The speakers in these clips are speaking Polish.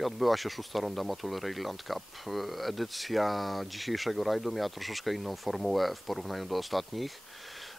Odbyła się szósta runda Motul Railland Cup. Edycja dzisiejszego rajdu miała troszeczkę inną formułę w porównaniu do ostatnich.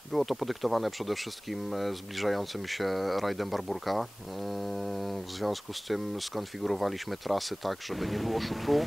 Było to podyktowane przede wszystkim zbliżającym się rajdem Barburka. Mm, W związku z tym skonfigurowaliśmy trasy tak, żeby nie było szutru.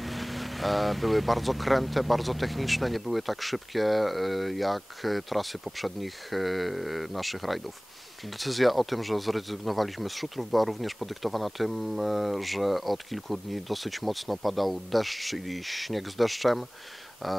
E, Były bardzo kręte, bardzo techniczne, nie były tak szybkie e, jak trasy poprzednich e, naszych rajdów. Decyzja o tym, że zrezygnowaliśmy z szutrów była również podyktowana tym, że od kilku dni dosyć mocno padał deszcz i śnieg z deszczem.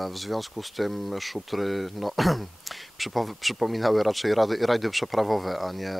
W związku z tym szutry no, przypo- przypominały raczej rady, rajdy przeprawowe, a nie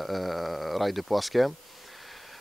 rajdy płaskie.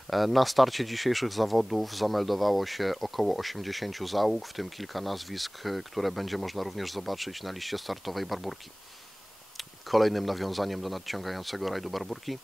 E, Na starcie dzisiejszych zawodów zameldowało się około 80 załóg, w tym kilka nazwisk, e, które będzie można również zobaczyć na liście startowej Barburki. Kolejnym nawiązaniem do nadciągającego rajdu Barburki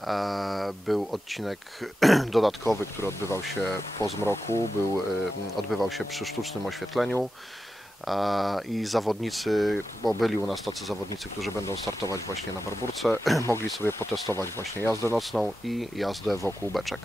e, był odcinek dodatkowy, który odbywał się po zmroku, był, odbywał się przy sztucznym oświetleniu i zawodnicy, bo byli u nas tacy zawodnicy, którzy będą startować właśnie na Barburce, mogli sobie potestować właśnie jazdę nocną i jazdę wokół beczek.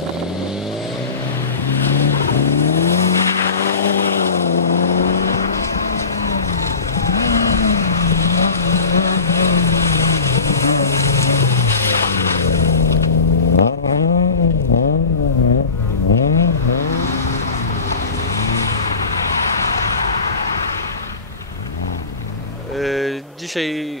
Dzisiaj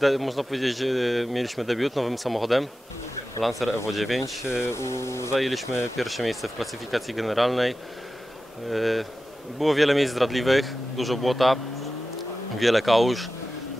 de, można powiedzieć y, mieliśmy debiut nowym samochodem Lancer Evo 9. Y, u- Zajęliśmy pierwsze miejsce w klasyfikacji generalnej. Było wiele miejsc zdradliwych, dużo błota, wiele kałuż.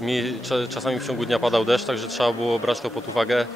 Mi, cza- czasami w ciągu dnia padał deszcz, także trzeba było brać to pod uwagę.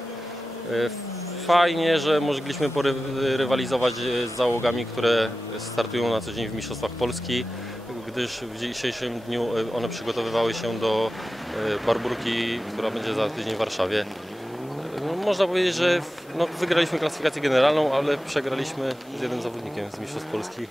Fajnie, że mogliśmy porywalizować z załogami, które startują na co dzień w Mistrzostwach Polski, gdyż w dzisiejszym dniu e, one przygotowywały się do e, Barburki, która będzie za tydzień w Warszawie. No, można powiedzieć, że no, wygraliśmy klasyfikację generalną, ale przegraliśmy z jednym zawodnikiem z Mistrzostw Polski. E,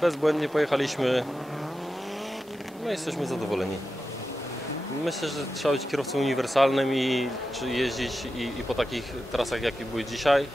Bezbłędnie pojechaliśmy, no jesteśmy zadowoleni. Myślę, że trzeba być kierowcą uniwersalnym i jeździć i, i po takich trasach, jakie były dzisiaj,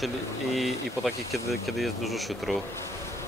czyli i, i po takich, kiedy, kiedy jest dużo szutru.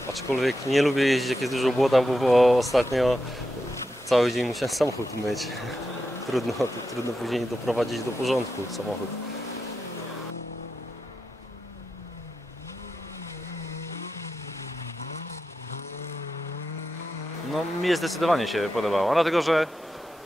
Aczkolwiek nie lubię jeździć, jak jest dużo błota, bo, ostatnio cały dzień musiałem samochód myć. Trudno, trudno później doprowadzić do porządku samochód. No mnie zdecydowanie się podobało, dlatego że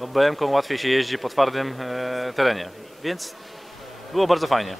no, BM-ką łatwiej się jeździ po twardym e, terenie, więc było bardzo fajnie.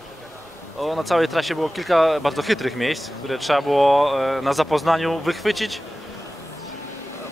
O, na całej trasie było kilka bardzo chytrych miejsc, które trzeba było e, na zapoznaniu wychwycić.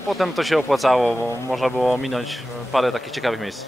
Potem to się opłacało, bo można było minąć parę takich ciekawych miejsc.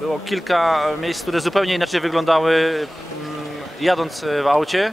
Było kilka miejsc, które zupełnie inaczej wyglądały mm, jadąc e, w aucie,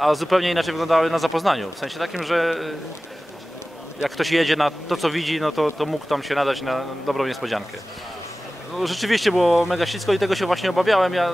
a zupełnie inaczej wyglądały na zapoznaniu. W sensie takim, że jak ktoś jedzie na to, co widzi, no to, to mógł tam się nadać na dobrą niespodziankę. No, rzeczywiście było mega ślisko i tego się właśnie obawiałem. Ja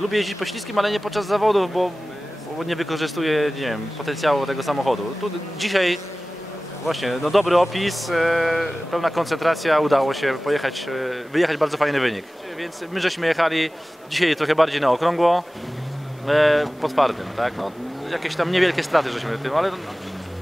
lubię jeździć po śliskim, ale nie podczas zawodów, bo, bo nie wykorzystuję nie wiem, potencjału tego samochodu. Tu dzisiaj właśnie no, dobry opis, e, pełna koncentracja, udało się pojechać, e, wyjechać bardzo fajny wynik. Więc my żeśmy jechali dzisiaj trochę bardziej na okrągło, e, po twardym, tak? No, jakieś tam niewielkie straty żeśmy tym, ale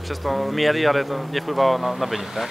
przez to mieli, ale to nie wpływało na, na wynik, tak?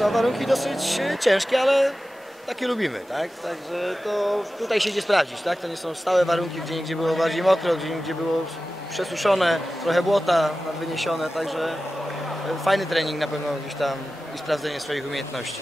No, warunki dosyć e, ciężkie, ale takie lubimy, tak? Także to tutaj się idzie sprawdzić, tak? To nie są stałe warunki, gdzie indziej było bardziej mokro, gdzie indziej było przesuszone, trochę błota nadwyniesione, także e, fajny trening na pewno gdzieś tam i sprawdzenie swoich umiejętności.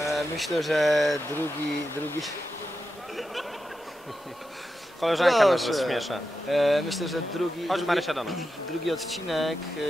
E, Myślę, że drugi, drugi, Koleżanka nas rozśmiesza. e, myślę, że drugi, Chodź drugi, Marysia do nas. drugi odcinek, e,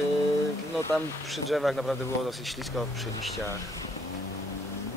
no tam przy drzewach naprawdę było dosyć ślisko, przy liściach.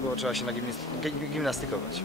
było trzeba się nagimnastykować. gimnastykować.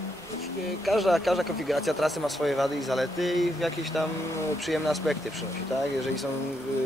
Każda, każda konfiguracja trasy ma swoje wady i zalety i jakieś tam e, przyjemne aspekty przynosi, tak? Jeżeli są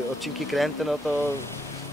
e, odcinki kręte, no to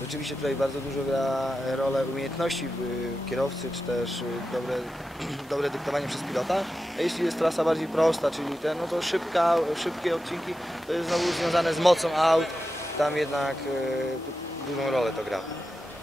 rzeczywiście tutaj bardzo dużo gra rolę umiejętności e, kierowcy, czy też e, dobre, dobre dyktowanie przez pilota. A jeśli jest trasa bardziej prosta, czyli ten, no to szybka, szybkie odcinki, to jest znowu związane z mocą aut, tam jednak e, dużą rolę to gra.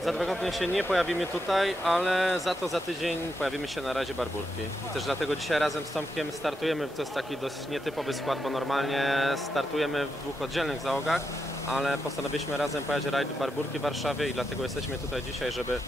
Za dwa tygodnie się nie pojawimy tutaj, ale za to za tydzień pojawimy się na razie Barburki. I też dlatego dzisiaj razem z Tomkiem startujemy, to jest taki dosyć nietypowy skład, bo normalnie startujemy w dwóch oddzielnych załogach, ale postanowiliśmy razem pojechać rajd Barburki w Warszawie i dlatego jesteśmy tutaj dzisiaj, żeby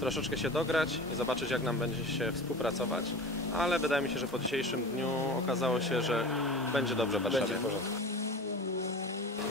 troszeczkę się dograć i zobaczyć jak nam będzie się współpracować, ale wydaje mi się, że po dzisiejszym dniu okazało się, że będzie dobrze w Warszawie. Będzie w porządku.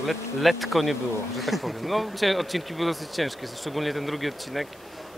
Let, letko nie było, że tak powiem. No, odcinki były dosyć ciężkie, szczególnie ten drugi odcinek,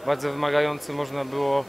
bardzo wymagający, można było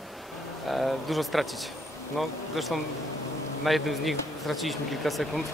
e, dużo stracić. No, zresztą na jednym z nich straciliśmy kilka sekund,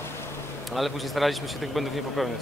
ale później staraliśmy się tych błędów nie popełniać.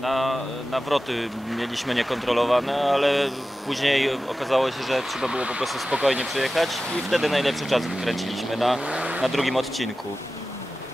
Na nawroty mieliśmy niekontrolowane, ale później okazało się, że trzeba było po prostu spokojnie przejechać i wtedy najlepszy czas wykręciliśmy na, na drugim odcinku.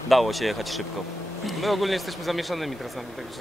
Dało się jechać szybko. My ogólnie jesteśmy zamieszanymi trasami, także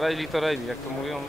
rally to rally, jak to mówią.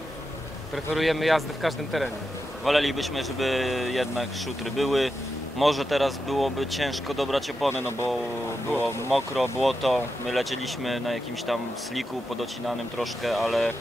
Preferujemy jazdę w każdym terenie. Wolelibyśmy, żeby jednak szutry były. Może teraz byłoby ciężko dobrać opony, no bo było mokro, błoto. My lecieliśmy na jakimś tam sliku podocinanym troszkę, ale e,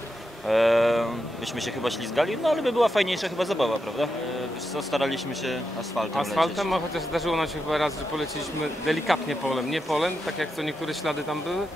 byśmy się chyba ślizgali, no ale by była fajniejsza chyba zabawa, prawda? E, wiesz co, staraliśmy się asfaltem, Asfaltem, lecieć. a chociaż zdarzyło nam się chyba raz, że poleciliśmy delikatnie polem, nie polem, tak jak co niektóre ślady tam były.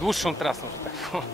Dłuższą trasą, że tak powiem.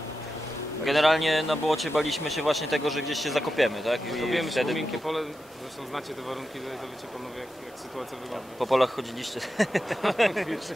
Generalnie na błocie baliśmy się właśnie tego, że gdzieś się zakopiemy, tak? I Robiłem się po miękkie pole, zresztą znacie te warunki, to to wiecie panowie jak, jak sytuacja wygląda. po polach chodziliście. Także-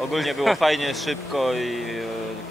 Ogólnie było fajnie, szybko i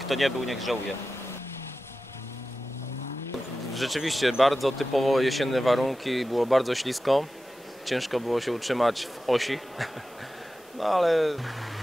e, kto nie był, niech żałuje. Rzeczywiście bardzo typowo jesienne warunki, było bardzo ślisko. Ciężko było się utrzymać w osi. No ale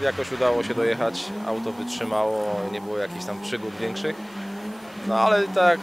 jakoś udało się dojechać. Auto wytrzymało, nie było jakichś tam przygód większych. No ale tak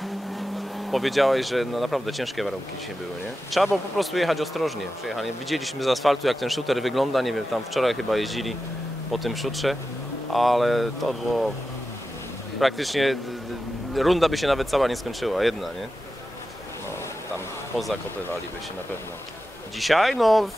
powiedziałeś, że no naprawdę ciężkie warunki dzisiaj były, nie? Trzeba było po prostu jechać ostrożnie. Przejechanie. Widzieliśmy z asfaltu jak ten shooter wygląda, nie wiem, tam wczoraj chyba jeździli po tym szutrze, ale to było praktycznie runda by się nawet cała nie skończyła, jedna, nie? No, tam pozakopywaliby się na pewno. Dzisiaj, no,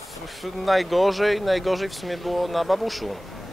najgorzej, najgorzej w sumie było na Babuszu.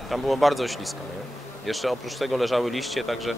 Tam było bardzo ślisko, nie? Jeszcze oprócz tego leżały liście, także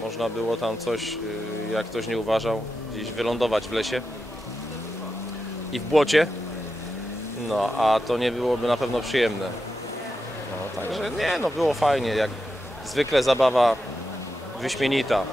można było tam coś, y, jak ktoś nie uważał, gdzieś wylądować w lesie i w błocie. No, a to nie byłoby na pewno przyjemne. No, także nie, no było fajnie, jak zwykle zabawa wyśmienita.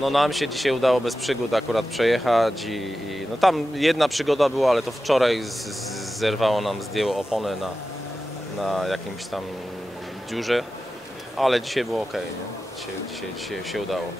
No nam się dzisiaj udało bez przygód akurat przejechać i, i no tam jedna przygoda była, ale to wczoraj z, z, zerwało nam, zdjęło oponę na, na jakimś tam dziurze, ale dzisiaj było ok, nie? Dzisiaj, dzisiaj, dzisiaj się udało.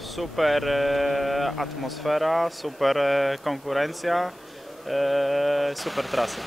Super e, atmosfera, super e, konkurencja, e, super trasy.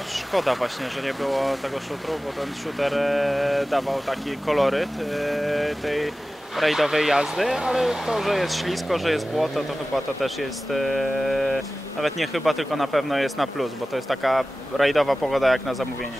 No, szkoda właśnie, że nie było tego szutru, bo ten shooter e, dawał taki koloryt e, tej rajdowej jazdy, ale to, że jest ślisko, że jest błoto, to chyba to też jest, e, nawet nie chyba, tylko na pewno jest na plus, bo to jest taka rajdowa pogoda jak na zamówienie.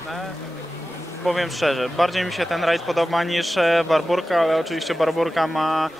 Powiem szczerze, bardziej mi się ten rajd podoba niż Barburka, ale oczywiście Barburka ma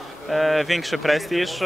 większy prestiż.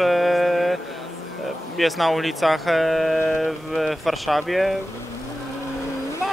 Jest na ulicach w Warszawie.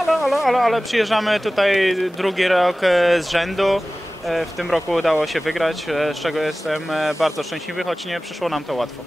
Ale, ale, ale, ale przyjeżdżamy tutaj drugi rok e, z rzędu. E, W tym roku udało się wygrać, e, z czego jestem bardzo szczęśliwy, choć nie przyszło nam to łatwo.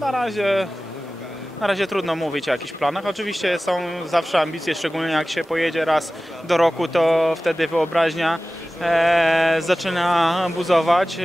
Na razie na razie trudno mówić o jakichś planach. Oczywiście są zawsze ambicje, szczególnie jak się pojedzie raz do roku, to wtedy wyobraźnia zaczyna buzować,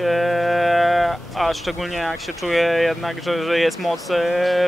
a szczególnie jak się czuje jednak, że, że jest moc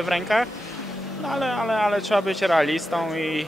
w rękach. No ale, ale, ale trzeba być realistą i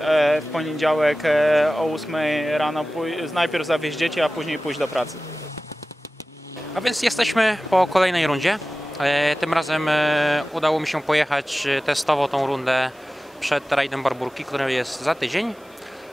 e, w poniedziałek e, o 8 rano najpierw zawieźć dzieci, a później pójść do pracy. A więc jesteśmy po kolejnej rundzie. E, Tym razem e, udało mi się pojechać e, testowo tą rundę przed rajdem Barburki, który jest za tydzień.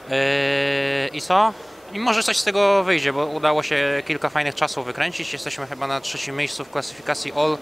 E, I co? I może coś z tego wyjdzie, bo udało się kilka fajnych czasów wykręcić. Jesteśmy chyba na trzecim miejscu w klasyfikacji All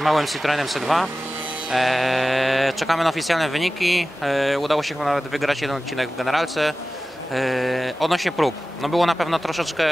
małym Citroenem C2. E, Czekamy na oficjalne wyniki. E, Udało się chyba nawet wygrać jeden odcinek w generalce. E, Odnośnie prób, no było na pewno troszeczkę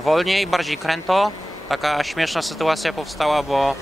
wolniej, bardziej kręto. Taka śmieszna sytuacja powstała, bo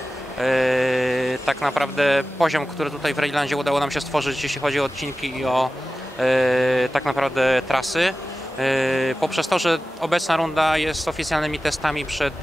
tak naprawdę poziom, który tutaj w Raylandzie udało nam się stworzyć, jeśli chodzi o odcinki i o tak naprawdę trasy, poprzez to, że obecna runda jest oficjalnymi testami przed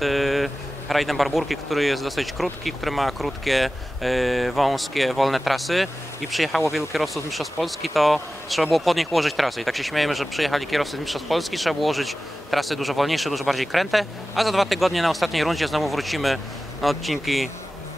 rajdem Barburki, który jest dosyć krótki, który ma krótkie, e, wąskie, wolne trasy i przyjechało wielu kierowców z Mistrzostw Polski, to trzeba było pod nich ułożyć trasy. I tak się śmiejemy, że przyjechali kierowcy z Mistrzostw Polski, trzeba było ułożyć trasy dużo wolniejsze, dużo bardziej kręte, a za dwa tygodnie na ostatniej rundzie znowu wrócimy na odcinki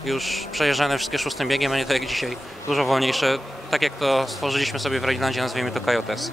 już przejeżdżane wszystkie szóstym biegiem, a nie tak jak dzisiaj, dużo wolniejsze, tak jak to stworzyliśmy sobie w Raylandzie, nazwijmy to Coyotes.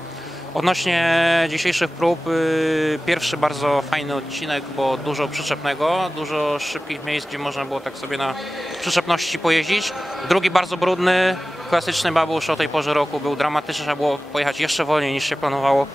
Odnośnie dzisiejszych prób, y, pierwszy bardzo fajny odcinek, bo dużo przyczepnego, dużo szybkich miejsc, gdzie można było tak sobie na przyczepności pojeździć. Drugi bardzo brudny, klasyczny babusz o tej porze roku, był dramatyczny, trzeba było pojechać jeszcze wolniej niż się planowało.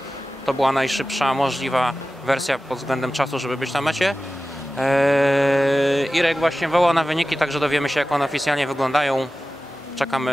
To była najszybsza możliwa wersja pod względem czasu, żeby być na mecie. Eee, Irek właśnie wołał na wyniki, także dowiemy się jak one oficjalnie wyglądają. Czekamy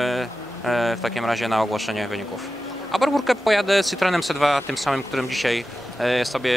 e, w takim razie na ogłoszenie wyników. A Barburkę pojadę Citroenem C2, tym samym, którym dzisiaj e, sobie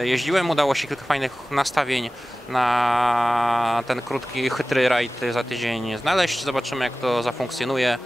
e, jeździłem. Udało się kilka fajnych nastawień na ten krótki, chytry rajd za tydzień znaleźć. Zobaczymy jak to zafunkcjonuje.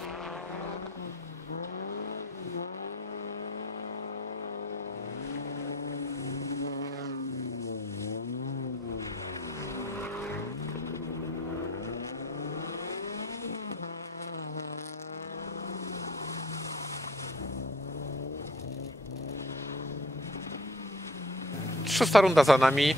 Szósta runda za nami.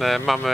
E, Mamy,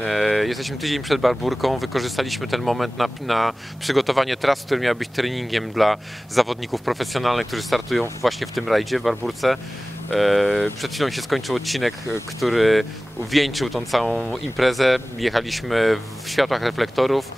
e, jesteśmy tydzień przed Barburką. Wykorzystaliśmy ten moment na, na przygotowanie tras, który miał być treningiem dla zawodników profesjonalnych, którzy startują właśnie w tym rajdzie w Barburce. E, Przed chwilą się skończył odcinek, który wieńczył tą całą imprezę. Jechaliśmy w światłach reflektorów.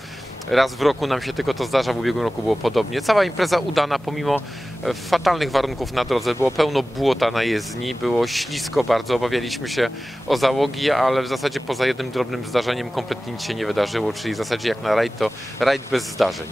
Raz w roku nam się tylko to zdarza, w ubiegłym roku było podobnie. Cała impreza udana pomimo e, fatalnych warunków na drodze. Było pełno błota na jezdni, było ślisko bardzo, obawialiśmy się o załogi, ale w zasadzie poza jednym drobnym zdarzeniem kompletnie nic się nie wydarzyło, czyli w zasadzie jak na rajd to rajd bez zdarzeń.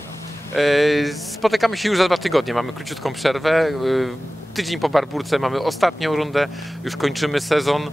E, Spotykamy się już za dwa tygodnie, mamy króciutką przerwę. E, Tydzień po Barburce mamy ostatnią rundę, już kończymy sezon.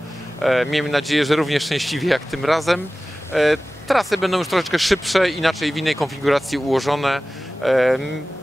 Miejmy nadzieję, że również szczęśliwie jak tym razem. Trasy będą już troszeczkę szybsze, inaczej w innej konfiguracji ułożone.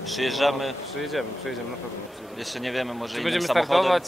Przyjeżdżamy, Przyjedziemy, przyjedziemy na pewno. Przyjedziemy. jeszcze nie wiemy, może Czy innym będziemy samochodem. startować?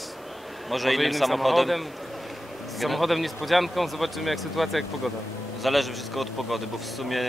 Może innym samochodem. Z samochodem niespodzianką, zobaczymy jak sytuacja, jak pogoda. Zależy wszystko od pogody, bo w sumie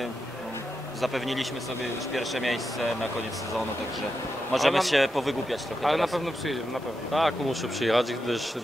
zapewniliśmy sobie już pierwsze miejsce na koniec sezonu, także możemy mam- się powygłupiać trochę Ale na teraz. pewno przyjedziemy, na pewno. Tak, muszę przyjechać, gdyż e,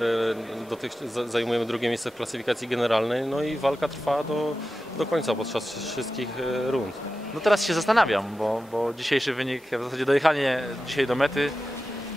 dotych, za- zajmujemy drugie miejsce w klasyfikacji generalnej, no i walka trwa do, do końca podczas wszystkich e, rund. No teraz się zastanawiam, bo, bo dzisiejszy wynik, w zasadzie dojechanie dzisiaj do mety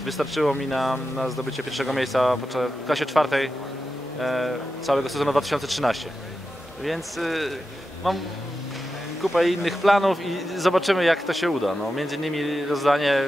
wystarczyło mi na, na zdobycie pierwszego miejsca podczas w klasie czwartej e, całego sezonu 2013. Więc y, mam kupę innych planów i zobaczymy jak to się uda. No, między innymi rozdanie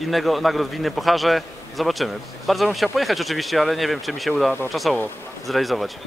innego nagród w innym pucharze. Zobaczymy. Bardzo bym chciał pojechać oczywiście, ale nie wiem czy mi się uda to czasowo zrealizować.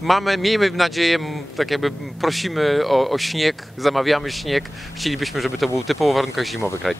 Mamy, miejmy nadzieję, tak jakby prosimy o, o śnieg, zamawiamy śnieg. Chcielibyśmy, żeby to był typowo w warunkach zimowych rajd.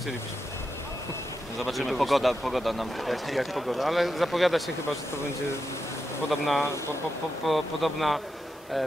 Chcielibyśmy, Zobaczymy, pogoda, pogoda nam jak, jak pogoda, ale zapowiada się chyba, że to będzie podobna, po, po, po, po, podobna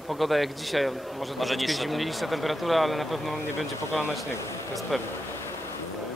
pogoda jak dzisiaj. Może, Może niższa zimniejsza temperatura, ale na pewno nie będzie pokolana śniegu, to jest pewne.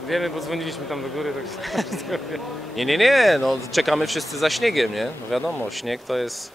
Wiemy, bo dzwoniliśmy tam do góry, tak. Nie, nie, nie, no czekamy wszyscy za śniegiem, nie? No wiadomo, śnieg to jest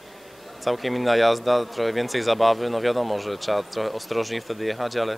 całkiem inna jazda, trochę więcej zabawy, no wiadomo, że trzeba trochę ostrożniej wtedy jechać, ale...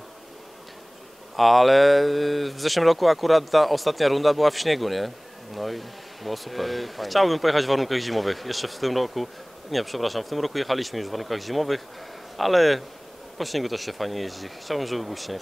Ale w zeszłym roku akurat ta ostatnia runda była w śniegu, nie? No i było super. fajnie. Chciałbym pojechać w warunkach zimowych. Jeszcze w tym roku, nie, przepraszam, w tym roku jechaliśmy już w warunkach zimowych, ale po śniegu też się fajnie jeździ. Chciałbym, żeby był śnieg.